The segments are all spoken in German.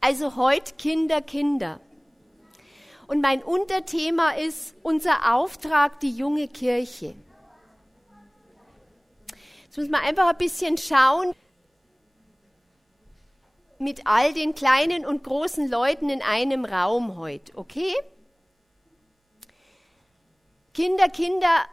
Also heute Kinder, Kinder. Und mein Unterthema ist unser Auftrag, die junge Kirche. Jetzt muss man einfach ein bisschen schauen mit all den kleinen und großen Leuten in einem Raum heute, okay? Kinder, Kinder,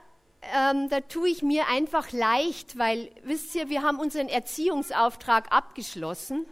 ähm, da tue ich mir einfach leicht, weil, wisst ihr, wir haben unseren Erziehungsauftrag abgeschlossen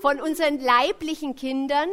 von unseren leiblichen Kindern.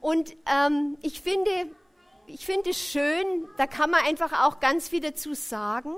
Und ähm, ich finde, ich finde es schön, da kann man einfach auch ganz viel dazu sagen.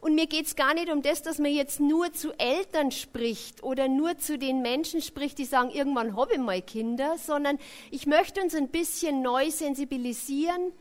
Und mir geht es gar nicht um das, dass man jetzt nur zu Eltern spricht oder nur zu den Menschen spricht, die sagen, irgendwann habe ich mal Kinder, sondern ich möchte uns ein bisschen neu sensibilisieren,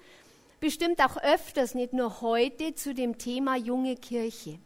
bestimmt auch öfters, nicht nur heute, zu dem Thema junge Kirche.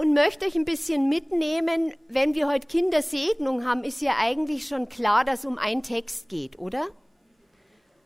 Und möchte euch ein bisschen mitnehmen, wenn wir heute Kindersegnung haben, ist ja eigentlich schon klar, dass es um einen Text geht, oder?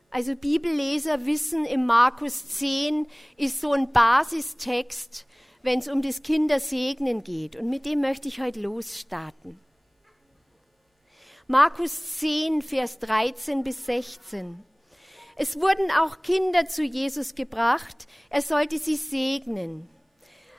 Also Bibelleser wissen, im Markus 10 ist so ein Basistext, wenn es um das Kindersegnen geht. Und mit dem möchte ich heute losstarten. Markus 10, Vers 13 bis 16. Es wurden auch Kinder zu Jesus gebracht, er sollte sie segnen.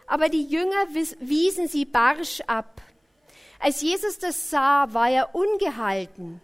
Aber die Jünger wiesen sie barsch ab. Als Jesus das sah, war er ungehalten.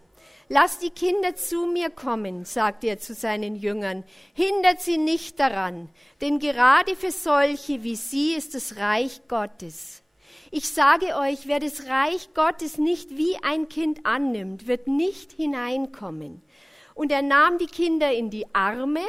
Lass die Kinder zu mir kommen, sagte er zu seinen Jüngern. Hindert sie nicht daran, denn gerade für solche wie sie ist das Reich Gottes. Ich sage euch, wer das Reich Gottes nicht wie ein Kind annimmt, wird nicht hineinkommen. Und er nahm die Kinder in die Arme,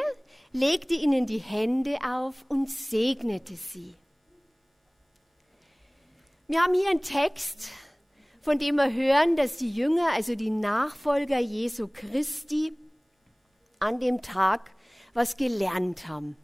legte ihnen die Hände auf und segnete sie. Wir haben hier einen Text, von dem wir hören, dass die Jünger, also die Nachfolger Jesu Christi, an dem Tag was gelernt haben.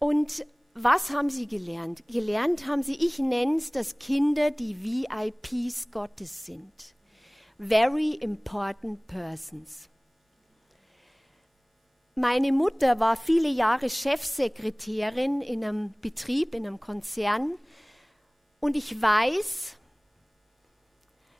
Und was haben sie gelernt? Gelernt haben sie, ich nenne es, dass Kinder die VIPs Gottes sind. Very important persons. Meine Mutter war viele Jahre Chefsekretärin in einem Betrieb, in einem Konzern und ich weiß,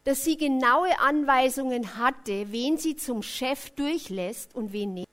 dass sie genaue Anweisungen hatte, wen sie zum Chef durchlässt und wen nicht.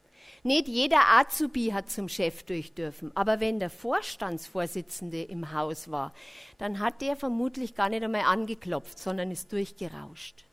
Nicht jeder Azubi hat zum Chef durch dürfen, aber wenn der Vorstandsvorsitzende im Haus war, dann hat der vermutlich gar nicht einmal angeklopft, sondern ist durchgerauscht.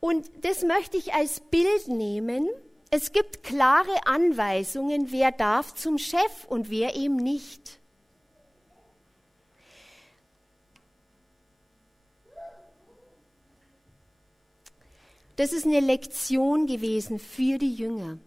Und das möchte ich als Bild nehmen. Es gibt klare Anweisungen, wer darf zum Chef und wer eben nicht. Das ist eine Lektion gewesen für die Jünger.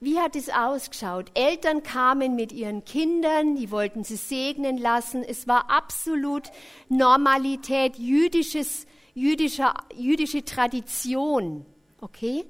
Wie hat es ausgeschaut? Eltern kamen mit ihren Kindern, die wollten sie segnen lassen. Es war absolut Normalität, jüdisches, jüdischer, jüdische Tradition. Okay?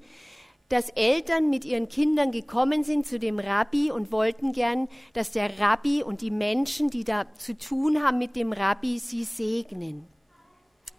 Dass Eltern mit ihren Kindern gekommen sind zu dem Rabbi und wollten gern, dass der Rabbi und die Menschen, die da zu tun haben mit dem Rabbi, sie segnen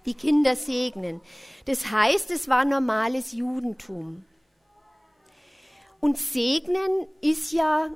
die Kinder segnen. Das heißt, es war normales Judentum. Und segnen ist ja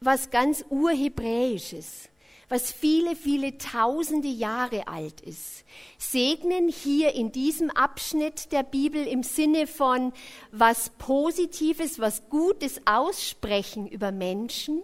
was ganz urhebräisches, was viele, viele tausende Jahre alt ist. Segnen hier in diesem Abschnitt der Bibel im Sinne von was Positives, was Gutes aussprechen über Menschen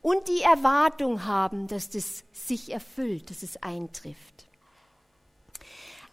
und die Erwartung haben, dass das sich erfüllt, dass es eintrifft.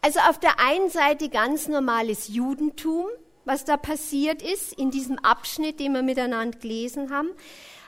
Also auf der einen Seite ganz normales Judentum, was da passiert ist in diesem Abschnitt, den wir miteinander gelesen haben.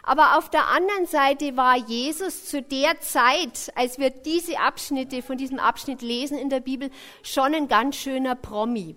Aber auf der anderen Seite war Jesus zu der Zeit, als wir diese Abschnitte von diesem Abschnitt lesen in der Bibel, schon ein ganz schöner Promi.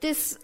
Das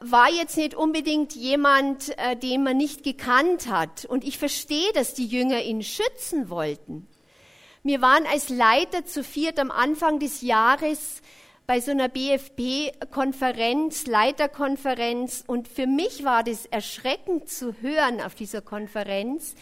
war jetzt nicht unbedingt jemand, äh, den man nicht gekannt hat. Und ich verstehe, dass die Jünger ihn schützen wollten. Wir waren als Leiter zu viert am Anfang des Jahres bei so einer BFP-Konferenz, Leiterkonferenz. Und für mich war das erschreckend zu hören auf dieser Konferenz,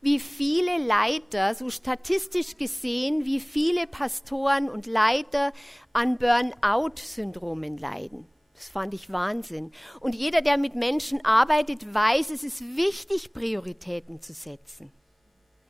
wie viele Leiter, so statistisch gesehen, wie viele Pastoren und Leiter an Burnout-Syndromen leiden. Das fand ich Wahnsinn. Und jeder, der mit Menschen arbeitet, weiß, es ist wichtig, Prioritäten zu setzen.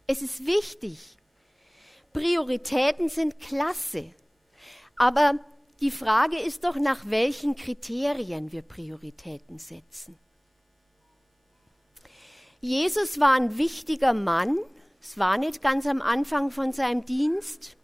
Es ist wichtig. Prioritäten sind klasse. Aber die Frage ist doch, nach welchen Kriterien wir Prioritäten setzen. Jesus war ein wichtiger Mann. Es war nicht ganz am Anfang von seinem Dienst.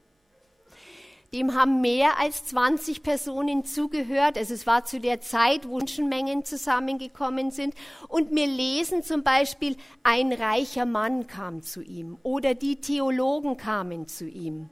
Dem haben mehr als 20 Personen zugehört. Also es war zu der Zeit, wo Menschenmengen zusammengekommen sind. Und wir lesen zum Beispiel, ein reicher Mann kam zu ihm oder die Theologen kamen zu ihm.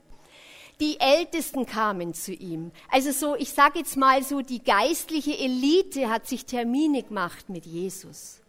Die Ältesten kamen zu ihm. Also so, ich sage jetzt mal so, die geistliche Elite hat sich Termine gemacht mit Jesus.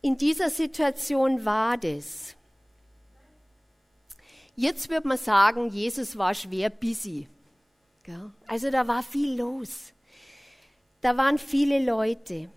In dieser Situation war das. Jetzt wird man sagen, Jesus war schwer busy. Also da war viel los. Da waren viele Leute.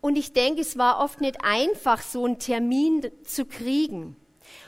Und ich denke, es war oft nicht einfach, so einen Termin zu kriegen.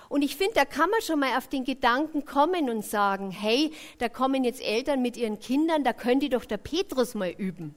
Und ich finde, da kann man schon mal auf den Gedanken kommen und sagen, hey, da kommen jetzt Eltern mit ihren Kindern, da könnte doch der Petrus mal üben.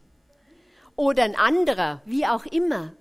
Oder ein anderer, wie auch immer.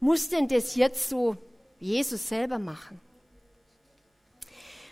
Muss denn das jetzt so Jesus selber machen?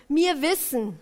Wir wissen,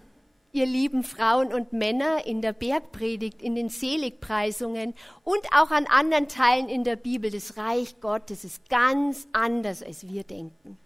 ihr lieben Frauen und Männer in der Bergpredigt, in den Seligpreisungen und auch an anderen Teilen in der Bibel, das Reich Gottes ist ganz anders, als wir denken.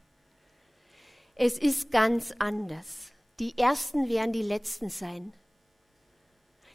Es ist ganz anders. Die Ersten werden die Letzten sein.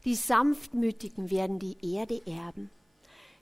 Die Sanftmütigen werden die Erde erben.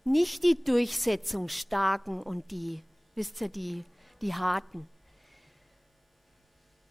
Nicht die Durchsetzungsstarken und die, wisst ihr, die, die Harten.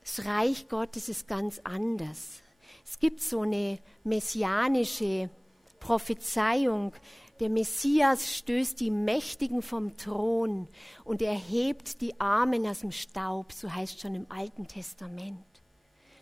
Das Reich Gottes ist ganz anders. Es gibt so eine messianische Prophezeiung, der Messias stößt die Mächtigen vom Thron und erhebt die Armen aus dem Staub, so heißt schon im Alten Testament.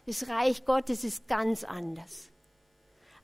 Das Reich Gottes ist ganz anders.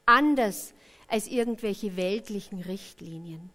Anders als irgendwelche weltlichen Richtlinien.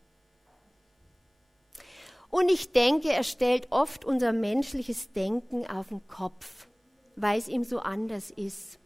Und ich denke, er stellt oft unser menschliches Denken auf den Kopf, weil es ihm so anders ist.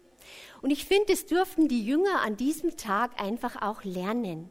Und ich finde, es dürften die Jünger an diesem Tag einfach auch lernen.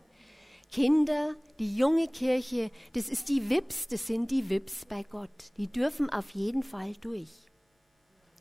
Kinder, die junge Kirche, das ist die Wips, das sind die Wips bei Gott. Die dürfen auf jeden Fall durch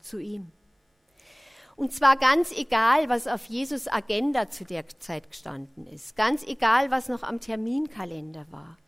zu ihm. Und zwar ganz egal, was auf Jesus Agenda zu der Zeit gestanden ist, ganz egal, was noch am Terminkalender war.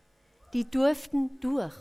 Die durften durch.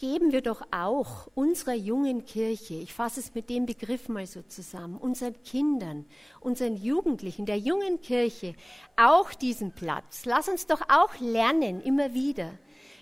Geben wir doch auch unserer jungen Kirche, ich fasse es mit dem Begriff mal so zusammen, unseren Kindern, unseren Jugendlichen, der jungen Kirche auch diesen Platz. Lass uns doch auch lernen, immer wieder.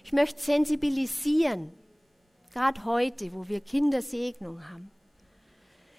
Ich möchte sensibilisieren, gerade heute, wo wir Kindersegnung haben.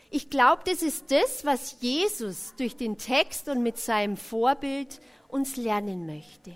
Ich glaube, das ist das, was Jesus durch den Text und mit seinem Vorbild uns lernen möchte.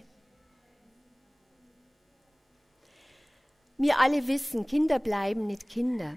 Wir alle wissen, Kinder bleiben nicht Kinder.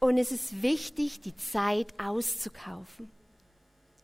Und es ist wichtig, die Zeit auszukaufen.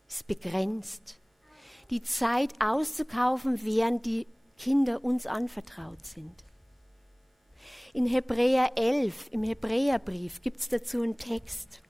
Es ist begrenzt. Die Zeit auszukaufen, während die Kinder uns anvertraut sind. In Hebräer 11, im Hebräerbrief, gibt es dazu einen Text.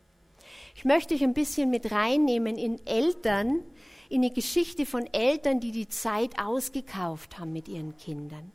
Ich möchte euch ein bisschen mit reinnehmen in Eltern, in die Geschichte von Eltern, die die Zeit ausgekauft haben mit ihren Kindern.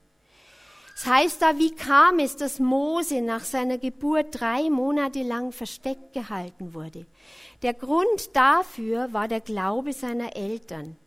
Es das heißt da, wie kam es, dass Mose nach seiner Geburt drei Monate lang versteckt gehalten wurde? Der Grund dafür war der Glaube seiner Eltern.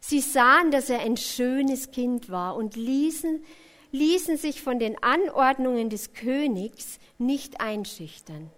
Sie sahen, dass er ein schönes Kind war und ließen, ließen sich von den Anordnungen des Königs nicht einschüchtern.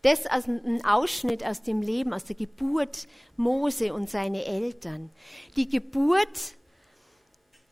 Das ist ein Ausschnitt aus dem Leben, aus der Geburt Mose und seine Eltern. Die Geburt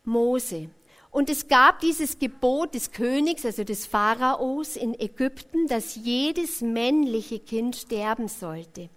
Mose. Und es gab dieses Gebot des Königs, also des Pharaos in Ägypten, dass jedes männliche Kind sterben sollte.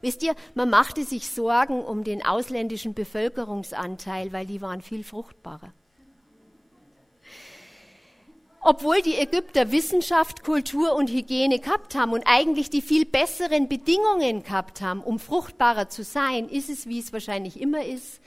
Wisst ihr, man machte sich Sorgen um den ausländischen Bevölkerungsanteil, weil die waren viel fruchtbarer. Obwohl die Ägypter Wissenschaft, Kultur und Hygiene gehabt haben und eigentlich die viel besseren Bedingungen gehabt haben, um fruchtbarer zu sein, ist es, wie es wahrscheinlich immer ist,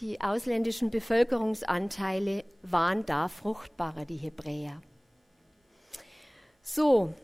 die ausländischen Bevölkerungsanteile waren da fruchtbarer, die Hebräer. So,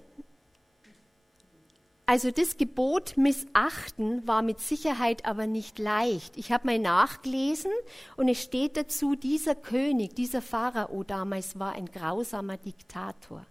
also das Gebot missachten war mit Sicherheit aber nicht leicht. Ich habe mal nachgelesen und es steht dazu, dieser König, dieser Pharao damals war ein grausamer Diktator.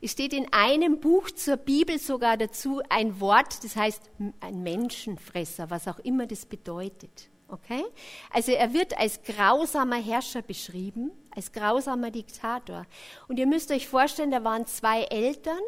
Es steht in einem Buch zur Bibel sogar dazu ein Wort, das heißt ein Menschenfresser, was auch immer das bedeutet. Okay? Also er wird als grausamer Herrscher beschrieben, als grausamer Diktator. Und ihr müsst euch vorstellen, da waren zwei Eltern,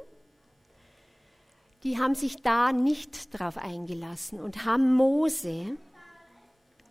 die haben sich da nicht drauf eingelassen und haben Mose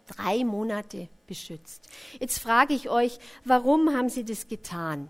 drei Monate beschützt. Jetzt frage ich euch, warum haben sie das getan?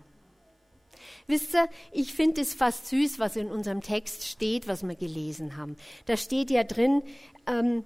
Wisst ihr, ich finde es fast süß, was in unserem Text steht, was wir gelesen haben. Da steht ja drin, ähm,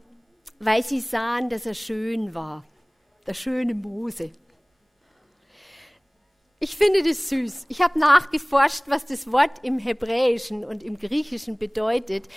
weil sie sahen, dass er schön war. Der schöne Mose. Ich finde das süß. Ich habe nachgeforscht, was das Wort im Hebräischen und im Griechischen bedeutet.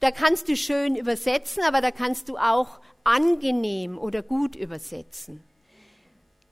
Da kannst du schön übersetzen, aber da kannst du auch angenehm oder gut übersetzen.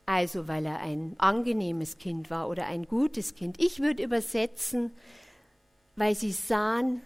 Also, weil er ein angenehmes Kind war oder ein gutes Kind. Ich würde übersetzen, weil sie sahen,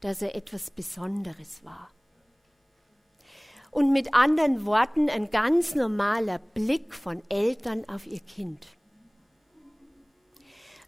dass er etwas Besonderes war. Und mit anderen Worten ein ganz normaler Blick von Eltern auf ihr Kind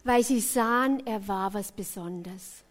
weil sie sahen, er war was Besonderes.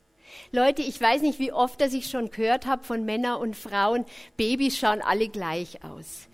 Leute, ich weiß nicht, wie oft dass ich schon gehört habe von Männern und Frauen, Babys schauen alle gleich aus.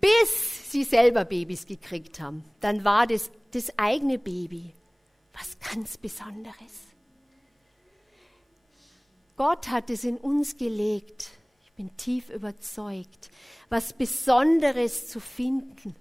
Bis sie selber Babys gekriegt haben, dann war das das eigene Baby was ganz Besonderes. Gott hat es in uns gelegt, bin tief überzeugt, was Besonderes zu finden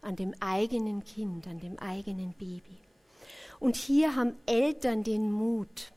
an dem eigenen Kind, an dem eigenen Baby. Und hier haben Eltern den Mut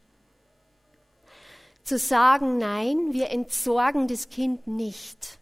zu sagen, nein, wir entsorgen das Kind nicht.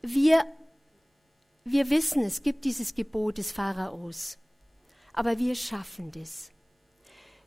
Wir, wir wissen, es gibt dieses Gebot des Pharaos, aber wir schaffen das.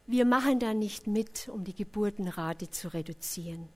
Wir machen da nicht mit, um die Geburtenrate zu reduzieren.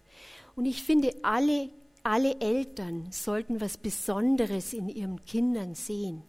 Und ich finde, alle, alle Eltern sollten was Besonderes in ihren Kindern sehen.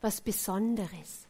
Was Besonderes.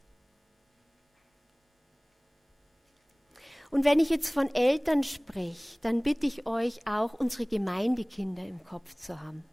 Und wenn ich jetzt von Eltern spreche, dann bitte ich euch auch, unsere Gemeindekinder im Kopf zu haben.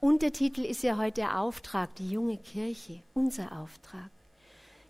Untertitel ist ja heute der Auftrag, die junge Kirche, unser Auftrag.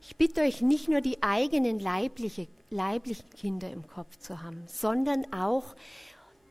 Ich bitte euch nicht nur die eigenen leibliche, leiblichen Kinder im Kopf zu haben, sondern auch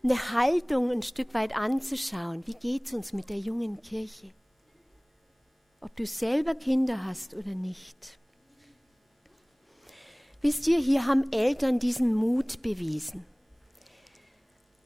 eine Haltung ein Stück weit anzuschauen. Wie geht es uns mit der jungen Kirche? Ob du selber Kinder hast oder nicht. Wisst ihr, hier haben Eltern diesen Mut bewiesen,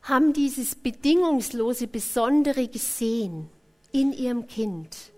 haben dieses bedingungslose Besondere gesehen in ihrem Kind.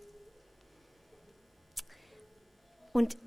Und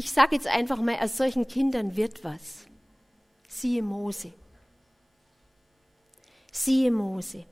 ich sage jetzt einfach mal, aus solchen Kindern wird was. Siehe Mose. Siehe Mose.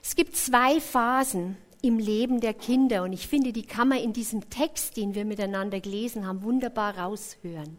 Es gibt zwei Phasen im Leben der Kinder. Und ich finde, die kann man in diesem Text, den wir miteinander gelesen haben, wunderbar raushören.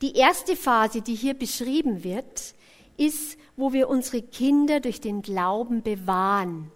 Die erste Phase, die hier beschrieben wird, ist, wo wir unsere Kinder durch den Glauben bewahren.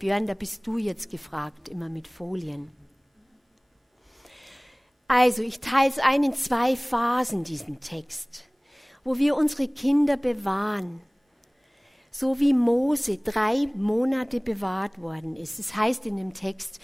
Björn, da bist du jetzt gefragt, immer mit Folien. Also, ich teile es ein in zwei Phasen, diesen Text, wo wir unsere Kinder bewahren so wie Mose drei Monate bewahrt worden ist. Es das heißt in dem Text,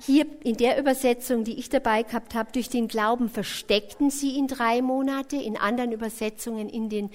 hier in der Übersetzung, die ich dabei gehabt habe, durch den Glauben versteckten sie ihn drei Monate, in anderen Übersetzungen in den,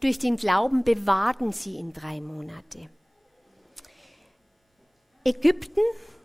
durch den Glauben bewahrten sie ihn drei Monate. Ägypten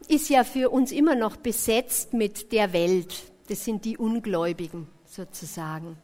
ist ja für uns immer noch besetzt mit der Welt. Das sind die Ungläubigen sozusagen.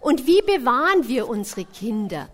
Und wie bewahren wir unsere Kinder?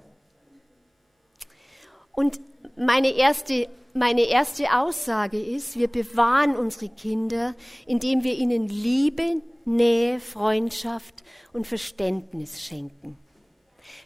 Und meine erste, meine erste Aussage ist, wir bewahren unsere Kinder, indem wir ihnen Liebe, Nähe, Freundschaft und Verständnis schenken.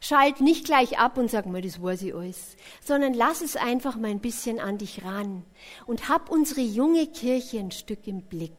Schalt nicht gleich ab und sag mal, das weiß ich alles, sondern lass es einfach mal ein bisschen an dich ran und hab unsere junge Kirche ein Stück im Blick.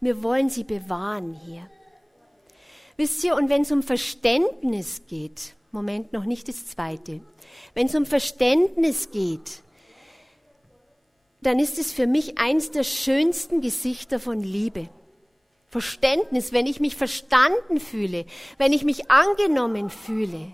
Wir wollen sie bewahren hier. Wisst ihr, und wenn es um Verständnis geht, Moment noch nicht das zweite, wenn es um Verständnis geht, dann ist es für mich eins der schönsten Gesichter von Liebe. Verständnis, wenn ich mich verstanden fühle, wenn ich mich angenommen fühle,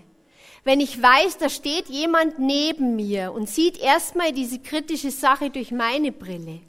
wenn ich weiß, da steht jemand neben mir und sieht erstmal diese kritische Sache durch meine Brille.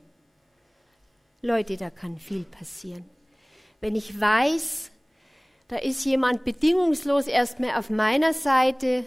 Leute, da kann viel passieren. wenn ich weiß, da ist jemand bedingungslos erstmal auf meiner Seite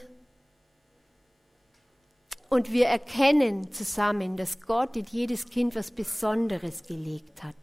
und wir erkennen zusammen, dass Gott in jedes Kind was Besonderes gelegt hat.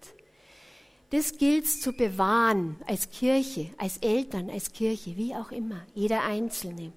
Das gilt zu bewahren als Kirche, als Eltern, als Kirche, wie auch immer, jeder Einzelne.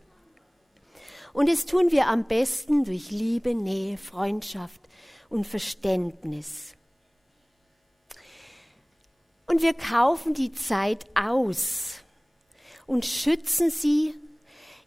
Und das tun wir am besten durch Liebe, Nähe, Freundschaft und Verständnis. Und wir kaufen die Zeit aus und schützen sie,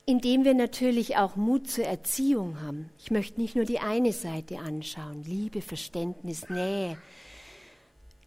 indem wir natürlich auch Mut zur Erziehung haben. Ich möchte nicht nur die eine Seite anschauen, Liebe, Verständnis, Nähe.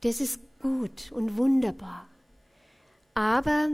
Das ist gut und wunderbar. Aber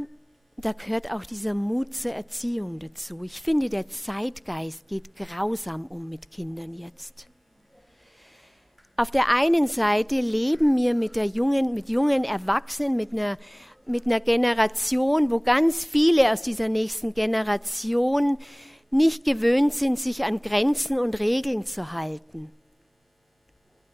da gehört auch dieser Mut zur Erziehung dazu. Ich finde, der Zeitgeist geht grausam um mit Kindern jetzt. Auf der einen Seite leben wir mit, der jungen, mit jungen Erwachsenen, mit einer, mit einer Generation, wo ganz viele aus dieser nächsten Generation nicht gewöhnt sind, sich an Grenzen und Regeln zu halten.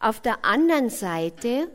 Auf der anderen Seite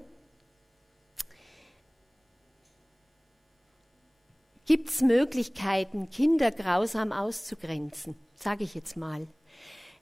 gibt es Möglichkeiten, Kinder grausam auszugrenzen, sage ich jetzt mal.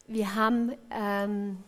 Wir haben ähm,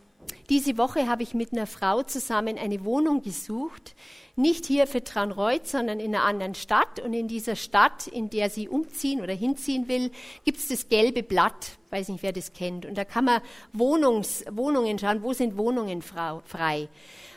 diese Woche habe ich mit einer Frau zusammen eine Wohnung gesucht, nicht hier für Traunreuth, sondern in einer anderen Stadt. Und in dieser Stadt, in der sie umziehen oder hinziehen will, gibt es das gelbe Blatt. Weiß nicht, wer das kennt. Und da kann man Wohnungs, Wohnungen schauen, wo sind Wohnungen frei.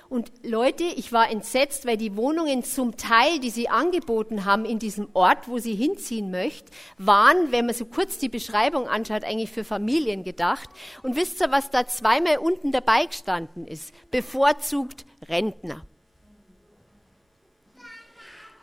Und Leute, ich war entsetzt, weil die Wohnungen zum Teil, die sie angeboten haben in diesem Ort, wo sie hinziehen möchte, waren, wenn man so kurz die Beschreibung anschaut, eigentlich für Familien gedacht. Und wisst ihr, was da zweimal unten dabei gestanden ist? Bevorzugt Rentner.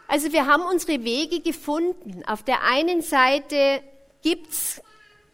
Also wir haben unsere Wege gefunden. Auf der einen Seite gibt's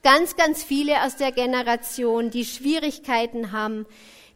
ganz, ganz viele aus der Generation, die Schwierigkeiten haben,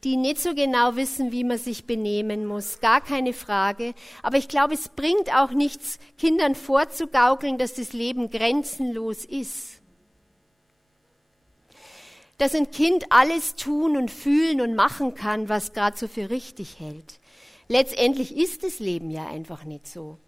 die nicht so genau wissen, wie man sich benehmen muss, gar keine Frage. Aber ich glaube, es bringt auch nichts, Kindern vorzugaukeln, dass das Leben grenzenlos ist. Dass ein Kind alles tun und fühlen und machen kann, was gerade so für richtig hält. Letztendlich ist das Leben ja einfach nicht so.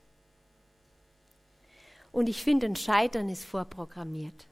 Und ich finde, ein Scheitern ist vorprogrammiert.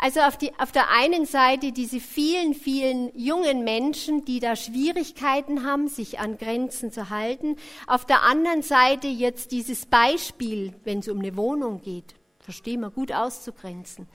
Also auf, die, auf der einen Seite diese vielen, vielen jungen Menschen, die da Schwierigkeiten haben, sich an Grenzen zu halten. Auf der anderen Seite jetzt dieses Beispiel, wenn es um eine Wohnung geht, verstehen wir gut auszugrenzen.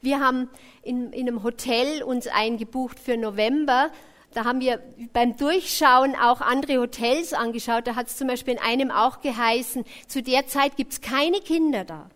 Wir haben in, in einem Hotel uns eingebucht für November. Da haben wir beim Durchschauen auch andere Hotels angeschaut. Da hat es zum Beispiel in einem auch geheißen, zu der Zeit gibt es keine Kinder da.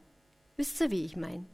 Wisst ihr, wie ich meine?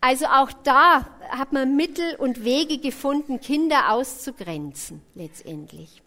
Also auch da hat man Mittel und Wege gefunden, Kinder auszugrenzen letztendlich.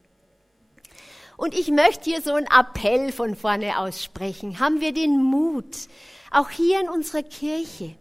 Und ich möchte hier so einen Appell von vorne aussprechen. Haben wir den Mut, auch hier in unserer Kirche,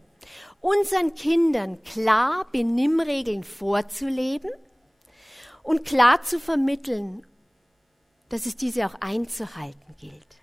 unseren Kindern klar Benimmregeln vorzuleben und klar zu vermitteln, dass es diese auch einzuhalten gilt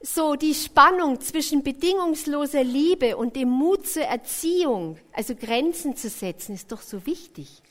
so die Spannung zwischen bedingungsloser Liebe und dem Mut zur Erziehung, also Grenzen zu setzen, ist doch so wichtig.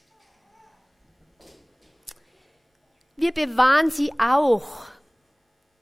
Wir bewahren sie auch.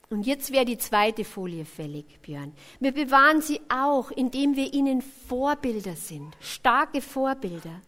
Und jetzt wäre die zweite Folie fällig, Björn. Wir bewahren sie auch, indem wir ihnen Vorbilder sind, starke Vorbilder,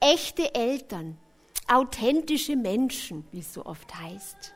echte Eltern, authentische Menschen, wie es so oft heißt.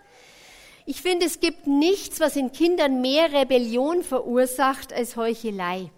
Ich finde, es gibt nichts, was in Kindern mehr Rebellion verursacht als Heuchelei.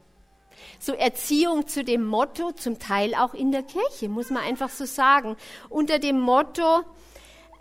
So Erziehung zu dem Motto, zum Teil auch in der Kirche, muss man einfach so sagen, unter dem Motto,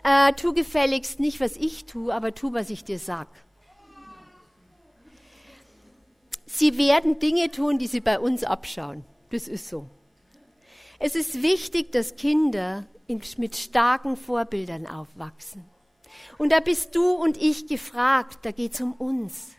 äh, tu gefälligst nicht, was ich tue, aber tu, was ich dir sag. Sie werden Dinge tun, die sie bei uns abschauen. Das ist so. Es ist wichtig, dass Kinder mit starken Vorbildern aufwachsen. Und da bist du und ich gefragt, da geht es um uns.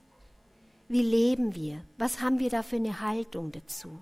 Wie leben wir? Was haben wir da für eine Haltung dazu?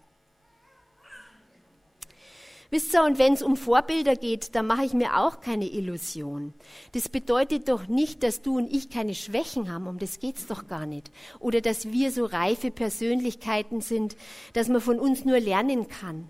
Wisst ihr, und wenn es um Vorbilder geht, da mache ich mir auch keine Illusion. Das bedeutet doch nicht, dass du und ich keine Schwächen haben, um das geht's doch gar nicht. Oder dass wir so reife Persönlichkeiten sind, dass man von uns nur lernen kann.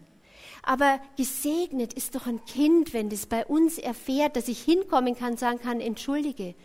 Aber gesegnet ist doch ein Kind, wenn das bei uns erfährt, dass ich hinkommen kann, sagen kann, entschuldige,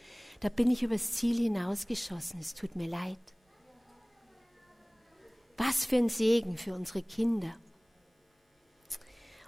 da bin ich übers Ziel hinausgeschossen, es tut mir leid. Was für ein Segen für unsere Kinder.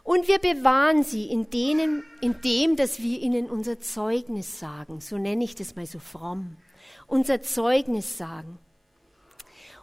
Und wir bewahren sie in, denen, in dem, dass wir ihnen unser Zeugnis sagen. So nenne ich das mal so fromm. Unser Zeugnis sagen.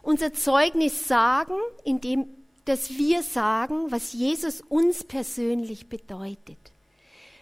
Unser Zeugnis sagen, indem dass wir sagen, was Jesus uns persönlich bedeutet.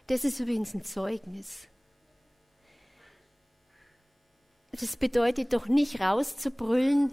Das ist übrigens ein Zeugnis. Das bedeutet doch nicht rauszubrüllen,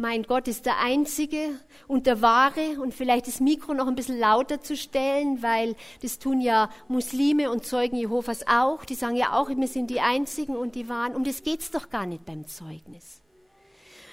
mein Gott ist der Einzige und der Wahre und vielleicht das Mikro noch ein bisschen lauter zu stellen, weil das tun ja Muslime und Zeugen Jehovas auch. Die sagen ja auch, wir sind die Einzigen und die Wahren. Um das geht's doch gar nicht beim Zeugnis.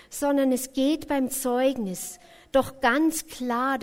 Sondern es geht beim Zeugnis doch ganz klar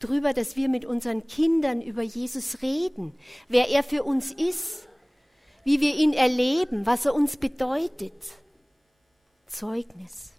darüber, dass wir mit unseren Kindern über Jesus reden, wer er für uns ist, wie wir ihn erleben, was er uns bedeutet. Zeugnis.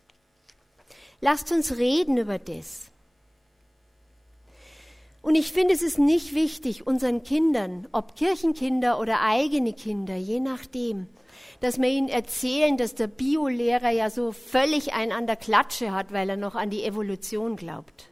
Lasst uns reden über das. Und ich finde, es ist nicht wichtig, unseren Kindern, ob Kirchenkinder oder eigene Kinder, je nachdem, dass wir ihnen erzählen, dass der Biolehrer ja so völlig einen an der Klatsche hat, weil er noch an die Evolution glaubt.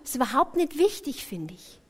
Das ist überhaupt nicht wichtig, finde ich.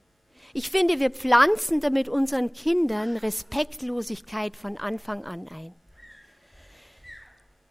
Ich finde, wir pflanzen damit unseren Kindern Respektlosigkeit von Anfang an ein.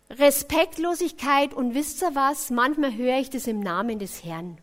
Respektlosigkeit und wisst ihr was? Manchmal höre ich das im Namen des Herrn.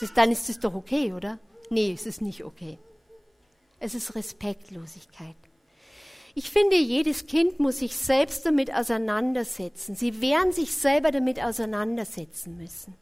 Das, dann ist es doch okay, oder? Nee, es ist nicht okay. Es ist Respektlosigkeit. Ich finde, jedes Kind muss sich selbst damit auseinandersetzen. Sie werden sich selber damit auseinandersetzen müssen.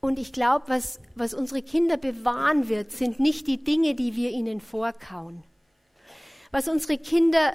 Und ich glaube, was, was unsere Kinder bewahren wird, sind nicht die Dinge, die wir ihnen vorkauen. Was unsere Kinder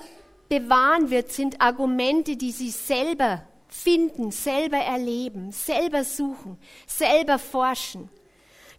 bewahren wird, sind Argumente, die sie selber finden, selber erleben, selber suchen, selber forschen,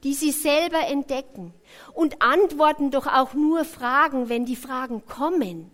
die sie selber entdecken und antworten doch auch nur Fragen, wenn die Fragen kommen.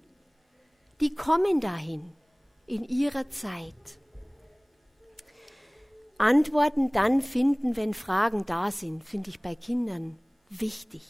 Die kommen dahin in ihrer Zeit. Antworten dann finden, wenn Fragen da sind, finde ich bei Kindern wichtig.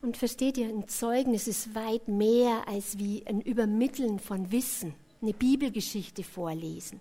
Und versteht ihr, ein Zeugnis ist weit mehr als wie ein Übermitteln von Wissen, eine Bibelgeschichte vorlesen.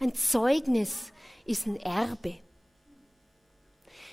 Ein Zeugnis ist ein Erbe.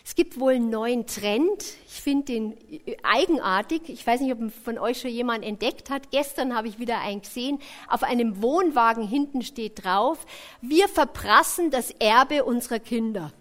Es gibt wohl einen neuen Trend. Ich finde den eigenartig. Ich weiß nicht, ob von euch schon jemand entdeckt hat. Gestern habe ich wieder einen gesehen. Auf einem Wohnwagen hinten steht drauf, wir verprassen das Erbe unserer Kinder.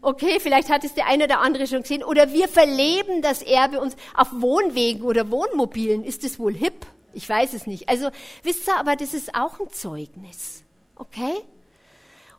Okay, vielleicht hat es der eine oder andere schon gesehen. Oder wir verleben das Erbe uns auf Wohnwegen oder Wohnmobilen. Ist es wohl hip? Ich weiß es nicht. Also, wisst ihr, aber das ist auch ein Zeugnis. Okay?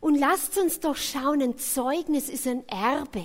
Und lasst uns doch schauen, ein Zeugnis ist ein Erbe.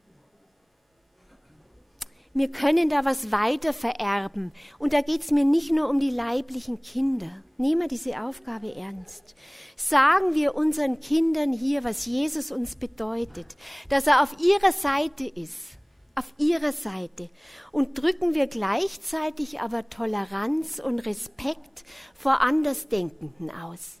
Wir können da was weiter vererben. Und da geht es mir nicht nur um die leiblichen Kinder. Nehmen wir diese Aufgabe ernst. Sagen wir unseren Kindern hier, was Jesus uns bedeutet, dass er auf ihrer Seite ist, auf ihrer Seite. Und drücken wir gleichzeitig aber Toleranz und Respekt vor Andersdenkenden aus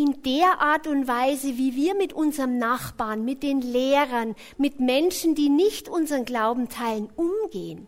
in der Art und Weise, wie wir mit unserem Nachbarn, mit den Lehrern, mit Menschen, die nicht unseren Glauben teilen, umgehen.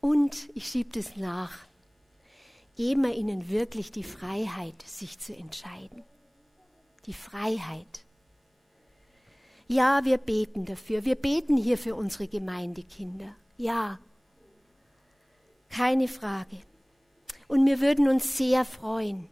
Und ich schiebe das nach. Geben wir ihnen wirklich die Freiheit, sich zu entscheiden. Die Freiheit. Ja, wir beten dafür. Wir beten hier für unsere Gemeindekinder. Ja, keine Frage. Und wir würden uns sehr freuen,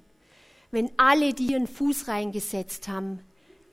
wenn alle, die ihren Fuß reingesetzt haben,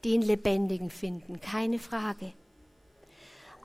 den Lebendigen finden. Keine Frage.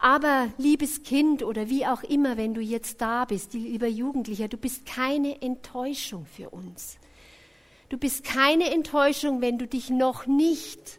Aber liebes Kind oder wie auch immer, wenn du jetzt da bist, lieber Jugendlicher, du bist keine Enttäuschung für uns. Du bist keine Enttäuschung, wenn du dich noch nicht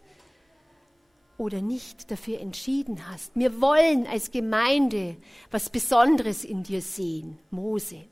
oder nicht dafür entschieden hast. Wir wollen als Gemeinde was Besonderes in dir sehen, Mose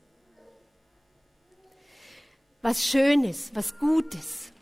was Schönes, was Gutes.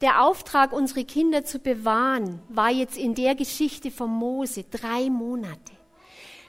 Der Auftrag, unsere Kinder zu bewahren, war jetzt in der Geschichte von Mose drei Monate.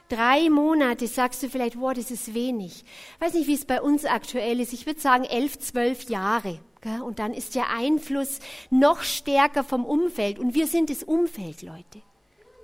Drei Monate sagst du vielleicht, wow, das ist wenig. Weiß nicht, wie es bei uns aktuell ist. Ich würde sagen elf, zwölf Jahre. Und dann ist der Einfluss noch stärker vom Umfeld. Und wir sind das Umfeld, Leute,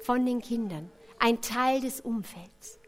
von den Kindern. Ein Teil des Umfelds.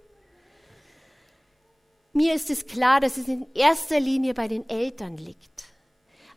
Mir ist es klar, dass es in erster Linie bei den Eltern liegt.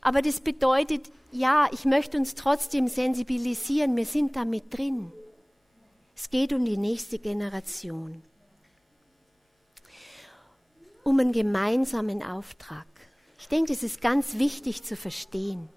Aber das bedeutet, ja, ich möchte uns trotzdem sensibilisieren. Wir sind da mit drin. Es geht um die nächste Generation. Um einen gemeinsamen Auftrag. Ich denke, das ist ganz wichtig zu verstehen.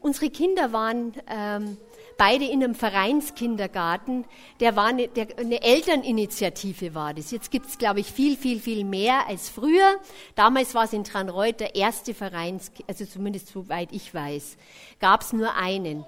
Unsere Kinder waren ähm, beide in einem Vereinskindergarten. Der war eine, der, eine Elterninitiative war das. Jetzt gibt es, glaube ich, viel, viel, viel mehr als früher. Damals war es in Tranreuth der erste Vereins, also zumindest soweit ich weiß, gab es nur einen.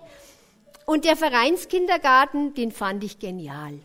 Und der Vereinskindergarten, den fand ich genial.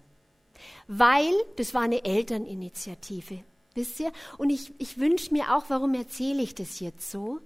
Weil das war eine Elterninitiative. Wisst ihr? Und ich, ich wünsche mir auch, warum erzähle ich das jetzt so?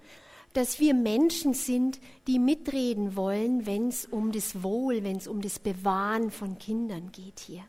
Dass wir Menschen sind, die mitreden wollen, wenn es um das Wohl, wenn es um das Bewahren von Kindern geht hier.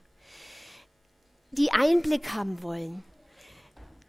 Die Einblick haben wollen.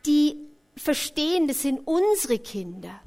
Die verstehen, das sind unsere Kinder.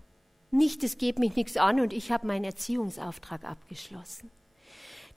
Nicht, es geht mich nichts an und ich habe meinen Erziehungsauftrag abgeschlossen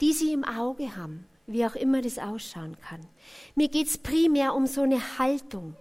die sie im Auge haben, wie auch immer das ausschauen kann. Mir geht es primär um so eine Haltung.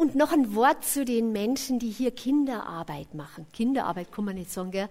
Und noch ein Wort zu den Menschen, die hier Kinderarbeit machen. Kinderarbeit kann man nicht sagen, gell?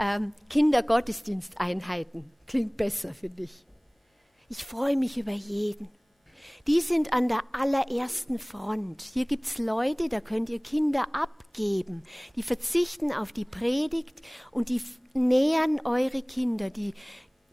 Ähm, Kindergottesdiensteinheiten. Klingt besser, finde ich. Ich freue mich über jeden. Die sind an der allerersten Front. Hier gibt es Leute, da könnt ihr Kinder abgeben. Die verzichten auf die Predigt und die nähern eure Kinder. Die,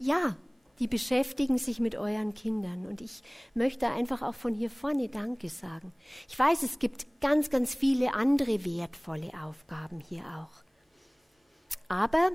ja, die beschäftigen sich mit euren Kindern. Und ich möchte einfach auch von hier vorne Danke sagen. Ich weiß, es gibt ganz, ganz viele andere wertvolle Aufgaben hier auch. Aber,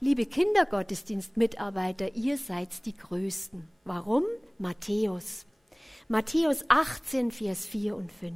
liebe Kindergottesdienstmitarbeiter, ihr seid die Größten. Warum? Matthäus. Matthäus 18, Vers 4 und 5.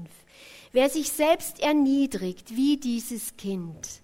Wer sich selbst erniedrigt wie dieses Kind,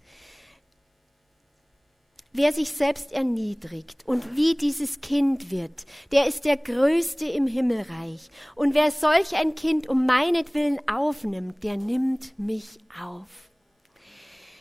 wer sich selbst erniedrigt und wie dieses Kind wird, der ist der Größte im Himmelreich. Und wer solch ein Kind um meinetwillen aufnimmt, der nimmt mich auf.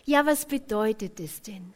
Ja, was bedeutet es denn?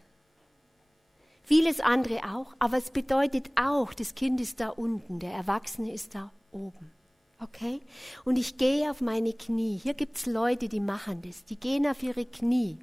Vieles andere auch, aber es bedeutet auch, das Kind ist da unten, der Erwachsene ist da oben. Okay? Und ich gehe auf meine Knie. Hier gibt es Leute, die machen das. Die gehen auf ihre Knie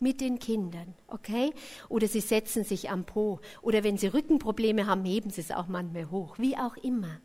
mit den Kindern. Okay? Oder sie setzen sich am Po. Oder wenn sie Rückenprobleme haben, heben sie es auch manchmal hoch. Wie auch immer.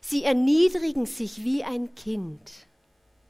Sie erniedrigen sich wie ein Kind.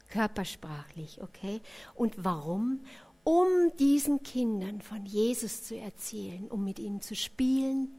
Körpersprachlich. Okay? Und warum? Um diesen Kindern von Jesus zu erzählen, um mit ihnen zu spielen,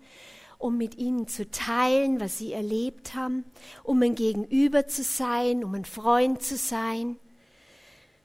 um mit ihnen zu teilen, was sie erlebt haben, um ein Gegenüber zu sein, um ein Freund zu sein.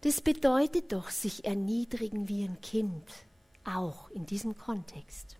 Das bedeutet doch sich erniedrigen wie ein Kind, auch in diesem Kontext.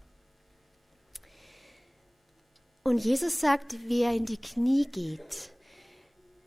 Und Jesus sagt, wer in die Knie geht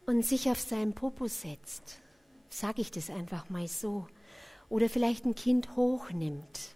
und sich auf seinen Popo setzt, sage ich das einfach mal so, oder vielleicht ein Kind hochnimmt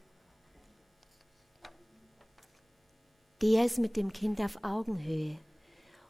der ist mit dem Kind auf Augenhöhe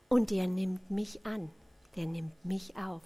und der nimmt mich an, der nimmt mich auf.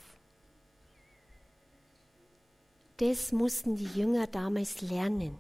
Das mussten die Jünger damals lernen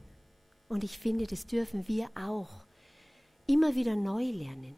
und ich finde, das dürfen wir auch immer wieder neu lernen.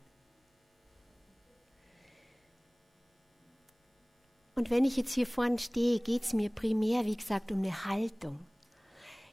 Und wenn ich jetzt hier vorne stehe, geht es mir primär, wie gesagt, um eine Haltung.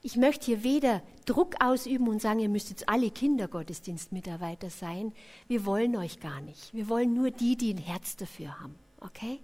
Ich möchte hier weder Druck ausüben und sagen, ihr müsst jetzt alle Kindergottesdienstmitarbeiter sein. Wir wollen euch gar nicht. Wir wollen nur die, die ein Herz dafür haben. Okay?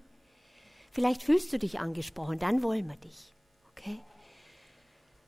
Vielleicht fühlst du dich angesprochen, dann wollen wir dich.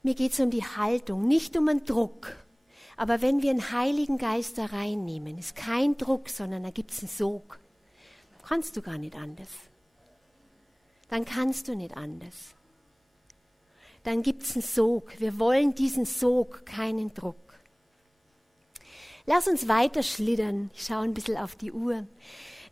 Mir geht es um die Haltung, nicht um einen Druck. Aber wenn wir einen Heiligen Geist da reinnehmen, ist kein Druck, sondern da gibt es einen Sog. Kannst du gar nicht anders. Dann kannst du nicht anders dann gibt es einen Sog. Wir wollen diesen Sog, keinen Druck. Lass uns weiter schlittern. Ich schaue ein bisschen auf die Uhr.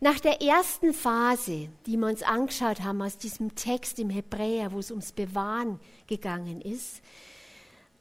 Nach der ersten Phase, die wir uns angeschaut haben aus diesem Text im Hebräer, wo es ums Bewahren gegangen ist,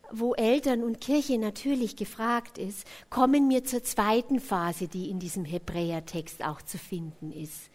wo Eltern und Kirche natürlich gefragt ist, kommen wir zur zweiten Phase, die in diesem Hebräertext auch zu finden ist.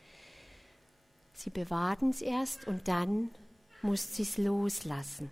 Sie bewahrten es erst und dann muss sie es loslassen.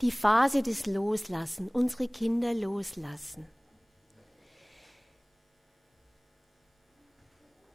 Die Phase des Loslassen, unsere Kinder loslassen.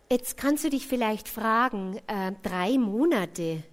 Jetzt kannst du dich vielleicht fragen, äh, drei Monate,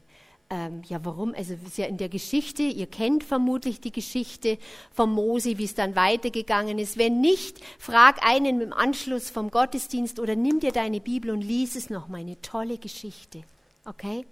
ähm, ja warum? Also es ist ja in der Geschichte, ihr kennt vermutlich die Geschichte von Mose, wie es dann weitergegangen ist. Wenn nicht, frag einen im Anschluss vom Gottesdienst oder nimm dir deine Bibel und lies es noch mal, eine tolle Geschichte. Okay?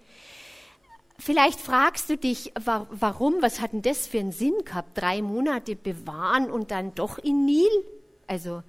Vielleicht fragst du dich, warum, was hat denn das für einen Sinn gehabt? Drei Monate bewahren und dann doch in Nil? Also,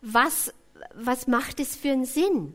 was, was macht es für einen Sinn?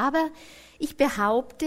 Aber ich behaupte,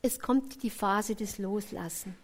es kommt die Phase des Loslassen.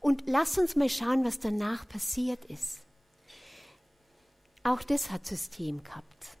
Und lass uns mal schauen, was danach passiert ist. Auch das hat System gehabt.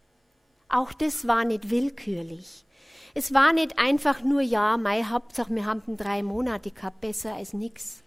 Auch das war nicht willkürlich. Es war nicht einfach nur, ja, mein Hauptsache, wir haben drei Monate gehabt, besser als nichts.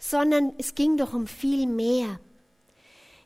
Sondern es ging doch um viel mehr.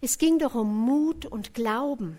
Es ging doch um Mut und Glauben.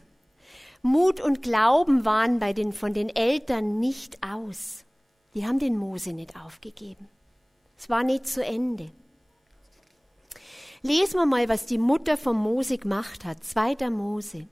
Mut und Glauben waren bei den, von den Eltern nicht aus. Die haben den Mose nicht aufgegeben. Es war nicht zu Ende. Lesen wir mal, was die Mutter von Mose gemacht hat. Zweiter Mose.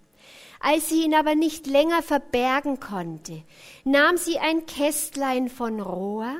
Als sie ihn aber nicht länger verbergen konnte, nahm sie ein Kästlein von Rohr,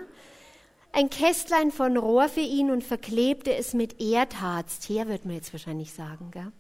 ein Kästlein von Rohr für ihn und verklebte es mit Erdharz. Teer wird man jetzt wahrscheinlich sagen, gell?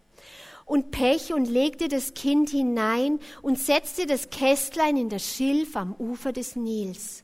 Und Pech und legte das Kind hinein und setzte das Kästlein in das Schilf am Ufer des Nils.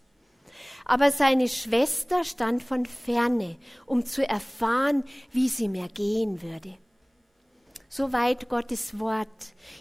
Aber seine Schwester stand von ferne, um zu erfahren, wie sie mehr gehen würde. Soweit Gottes Wort.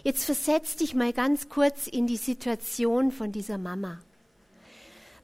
Jetzt versetz dich mal ganz kurz in die Situation von dieser Mama.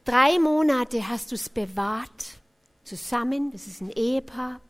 Drei Monate hast du es bewahrt, zusammen, das ist ein Ehepaar.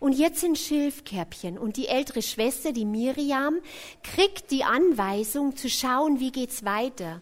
Und jetzt sind Schilfkäppchen und die ältere Schwester, die Miriam, kriegt die Anweisung zu schauen, wie geht's weiter.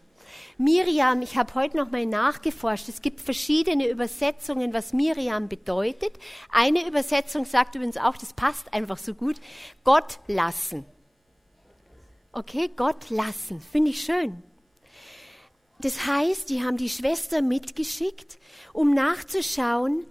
Miriam, ich habe heute noch mal nachgeforscht. Es gibt verschiedene Übersetzungen, was Miriam bedeutet. Eine Übersetzung sagt übrigens auch, das passt einfach so gut, Gott lassen. Okay, Gott lassen, finde ich schön. Das heißt, die haben die Schwester mitgeschickt, um nachzuschauen,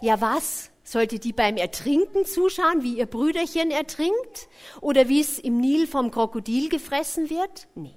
ja was, sollte die beim Ertrinken zuschauen, wie ihr Brüderchen ertrinkt? Oder wie es im Nil vom Krokodil gefressen wird? Nee.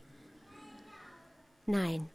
Nein.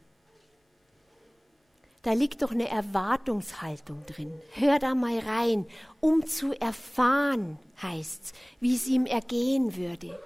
Da liegt doch eine Erwartungshaltung drin. Hör da mal rein, um zu erfahren, heißt's, wie es ihm ergehen würde.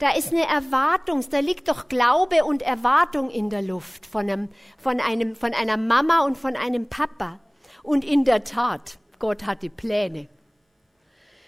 Da ist eine Erwartung, da liegt doch Glaube und Erwartung in der Luft von, einem, von, einem, von einer Mama und von einem Papa. Und in der Tat, Gott hatte Pläne.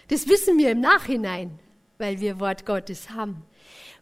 Das wissen wir im Nachhinein, weil wir Wort Gottes haben.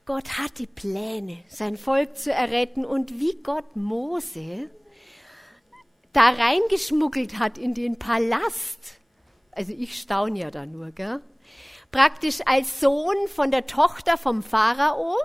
Gott hatte Pläne, sein Volk zu erretten und wie Gott Mose da reingeschmuggelt hat in den Palast. Also ich staune ja da nur, gell? Praktisch als Sohn von der Tochter vom Pharao.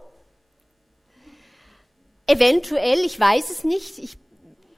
Eventuell, ich weiß es nicht, ich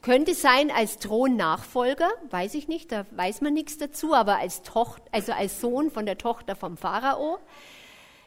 könnte sein als Thronnachfolger, weiß ich nicht, da weiß man nichts dazu, aber als Tochter, also als Sohn von der Tochter vom Pharao.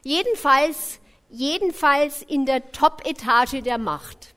Jedenfalls, jedenfalls in der Top-Etage der Macht.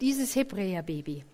Dieses Hebräerbaby.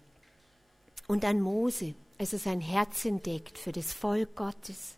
Und dann Mose, als er sein Herz entdeckt für das Volk Gottes.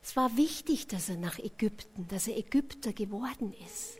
Es war wichtig, dass er nach Ägypten, dass er Ägypter geworden ist.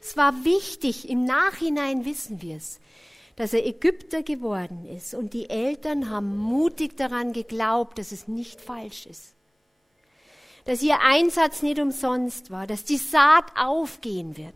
Es war wichtig, im Nachhinein wissen wir es, dass er Ägypter geworden ist. Und die Eltern haben mutig daran geglaubt, dass es nicht falsch ist. Dass ihr Einsatz nicht umsonst war, dass die Saat aufgehen wird.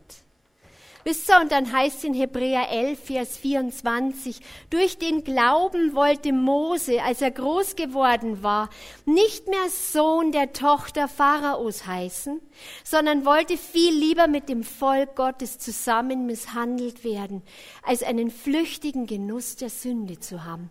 Wisst ihr, und dann heißt es in Hebräer 11, Vers 24, durch den Glauben wollte Mose, als er groß geworden war, nicht mehr Sohn der Tochter Pharaos heißen, sondern wollte viel lieber mit dem Volk Gottes zusammen misshandelt werden, als einen flüchtigen Genuss der Sünde zu haben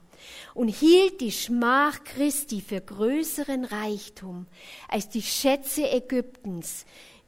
und hielt die Schmach Christi für größeren Reichtum als die Schätze Ägyptens,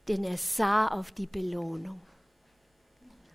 denn er sah auf die Belohnung.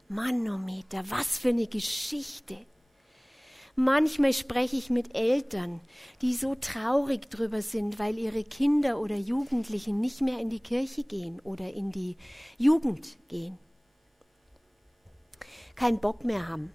Manometer, was für eine Geschichte. Manchmal spreche ich mit Eltern, die so traurig drüber sind, weil ihre Kinder oder Jugendlichen nicht mehr in die Kirche gehen oder in die Jugend gehen. Keinen Bock mehr haben.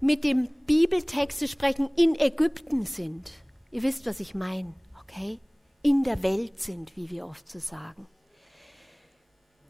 Mit dem Bibeltext zu sprechen, in Ägypten sind. Ihr wisst, was ich meine, okay? In der Welt sind, wie wir oft so sagen.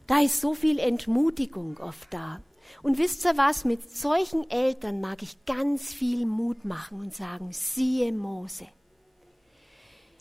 Da ist so viel Entmutigung oft da. Und wisst ihr was, mit solchen Eltern mag ich ganz viel Mut machen und sagen, siehe Mose.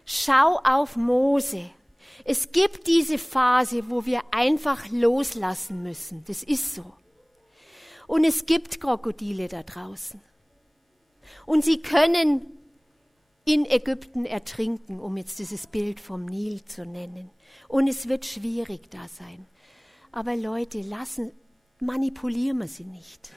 Schau auf Mose. Es gibt diese Phase, wo wir einfach loslassen müssen. Das ist so. Und es gibt Krokodile da draußen. Und sie können in Ägypten ertrinken, um jetzt dieses Bild vom Nil zu nennen. Und es wird schwierig da sein. Aber Leute, lassen, manipulieren wir sie nicht.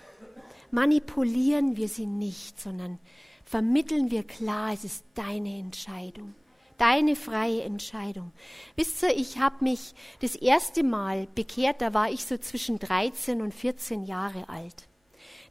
Manipulieren wir sie nicht, sondern vermitteln wir klar, es ist deine Entscheidung. Deine freie Entscheidung. Wisst ihr, ich habe mich das erste Mal bekehrt, da war ich so zwischen 13 und 14 Jahre alt.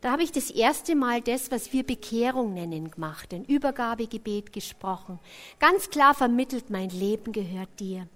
Da habe ich das erste Mal das, was wir Bekehrung nennen, gemacht, ein Übergabegebet gesprochen. Ganz klar vermittelt, mein Leben gehört dir.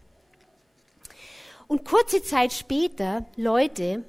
Und kurze Zeit später, Leute,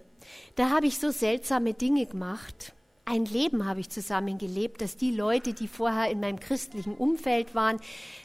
da habe ich so seltsame Dinge gemacht. Ein Leben habe ich zusammengelebt, dass die Leute, die vorher in meinem christlichen Umfeld waren,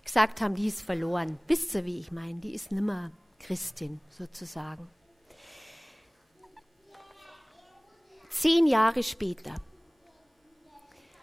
gesagt haben, die ist verloren. Wisst ihr, wie ich meine? Die ist nimmer Christin sozusagen. Zehn Jahre später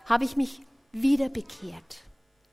habe ich mich wieder bekehrt.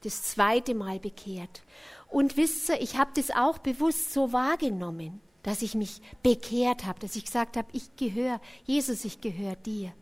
Das zweite Mal bekehrt. Und wisst ihr, ich habe das auch bewusst so wahrgenommen dass ich mich bekehrt habe, dass ich gesagt habe, ich gehöre, Jesus, ich gehöre dir.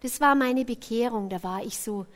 Das war meine Bekehrung, da war ich so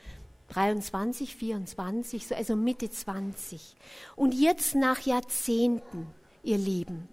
23, 24, so also Mitte 20. Und jetzt nach Jahrzehnten, ihr Lieben,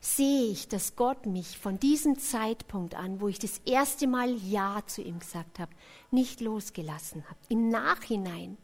sehe ich, dass Gott mich von diesem Zeitpunkt an, wo ich das erste Mal Ja zu ihm gesagt habe, nicht losgelassen hat. Im Nachhinein,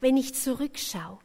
wenn ich zurückschaue.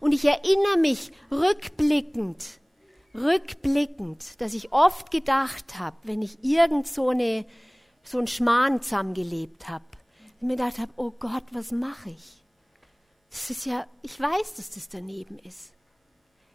Und ich erinnere mich rückblickend rückblickend, dass ich oft gedacht habe, wenn ich irgend so, eine, so einen Schmarrn zusammengelebt habe, mir gedacht habe, oh Gott, was mache ich? Das ist ja, ich weiß, dass das daneben ist.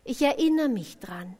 Ich erinnere mich dran.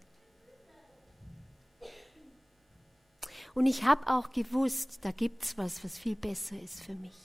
Und ich habe auch gewusst, da gibt es was, was viel besser ist für mich.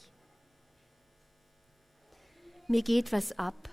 Mir geht was ab.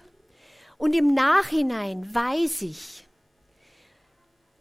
Und im Nachhinein weiß ich,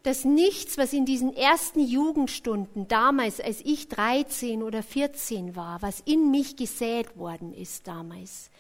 dass nichts, was in diesen ersten Jugendstunden damals, als ich 13 oder 14 war, was in mich gesät worden ist damals,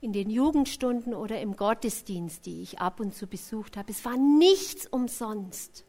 in den Jugendstunden oder im Gottesdienst, die ich ab und zu besucht habe, es war nichts umsonst.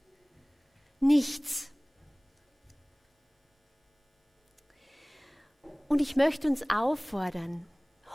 Nichts. Und ich möchte uns auffordern,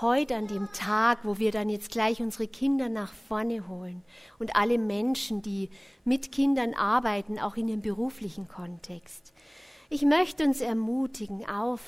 heute an dem Tag, wo wir dann jetzt gleich unsere Kinder nach vorne holen und alle Menschen, die mit Kindern arbeiten, auch in ihrem beruflichen Kontext. Ich möchte uns ermutigen, auf,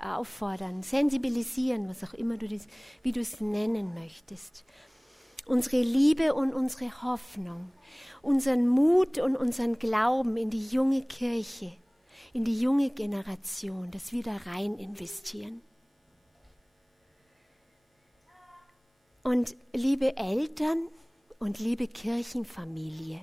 auffordern, sensibilisieren, was auch immer du das, wie du es nennen möchtest. Unsere Liebe und unsere Hoffnung, unseren Mut und unseren Glauben in die junge Kirche, in die junge Generation, das wir da rein investieren. Und liebe Eltern und liebe Kirchenfamilie,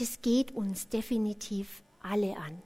das geht uns definitiv alle an.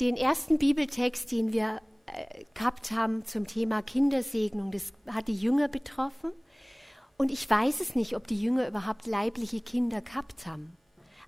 Den ersten Bibeltext, den wir äh, gehabt haben zum Thema Kindersegnung, das hat die Jünger betroffen. Und ich weiß es nicht, ob die Jünger überhaupt leibliche Kinder gehabt haben.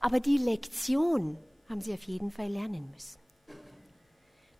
Aber die Lektion haben sie auf jeden Fall lernen müssen.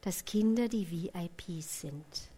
Dass Kinder die VIPs sind.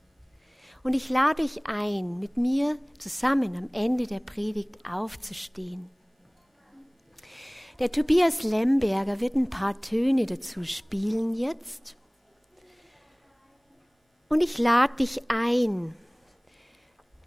Und ich lade dich ein, mit mir zusammen am Ende der Predigt aufzustehen. Der Tobias Lemberger wird ein paar Töne dazu spielen jetzt. Und ich lade dich ein,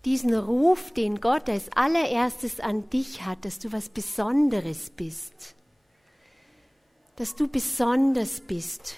diesen Ruf, den Gott als allererstes an dich hat, dass du was Besonderes bist, dass du besonders bist,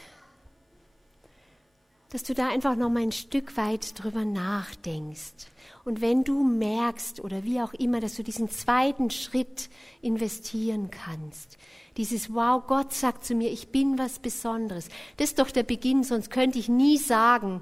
dass du da einfach noch mal ein Stück weit drüber nachdenkst. Und wenn du merkst oder wie auch immer, dass du diesen zweiten Schritt investieren kannst, dieses Wow, Gott sagt zu mir, ich bin was Besonderes. Das ist doch der Beginn, sonst könnte ich nie sagen,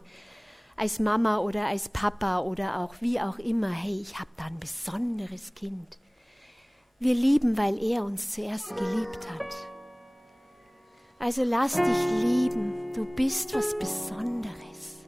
als Mama oder als Papa oder auch wie auch immer, hey, ich habe da ein besonderes Kind. Wir lieben, weil er uns zuerst geliebt hat. Also lass dich lieben, du bist was Besonderes.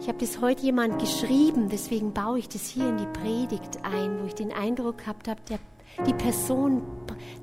Ich habe das heute jemand geschrieben, deswegen baue ich das hier in die Predigt ein, wo ich den Eindruck gehabt habe, die Person,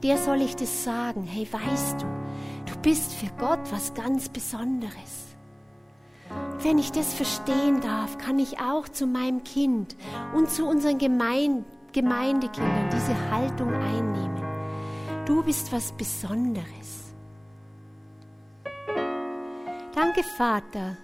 der soll ich das sagen. Hey, weißt du, du bist für Gott was ganz Besonderes. Und wenn ich das verstehen darf, kann ich auch zu meinem Kind und zu unseren Gemeinde, Gemeindekindern diese Haltung einnehmen. Du bist was Besonderes. Danke, Vater,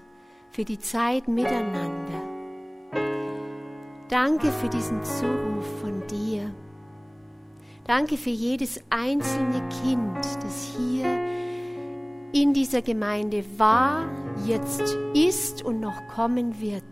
für die Zeit miteinander. Danke für diesen Zuruf von dir. Danke für jedes einzelne Kind, das hier in dieser Gemeinde war, jetzt ist und noch kommen wird.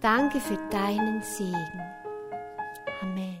Danke für deinen Segen. Amen.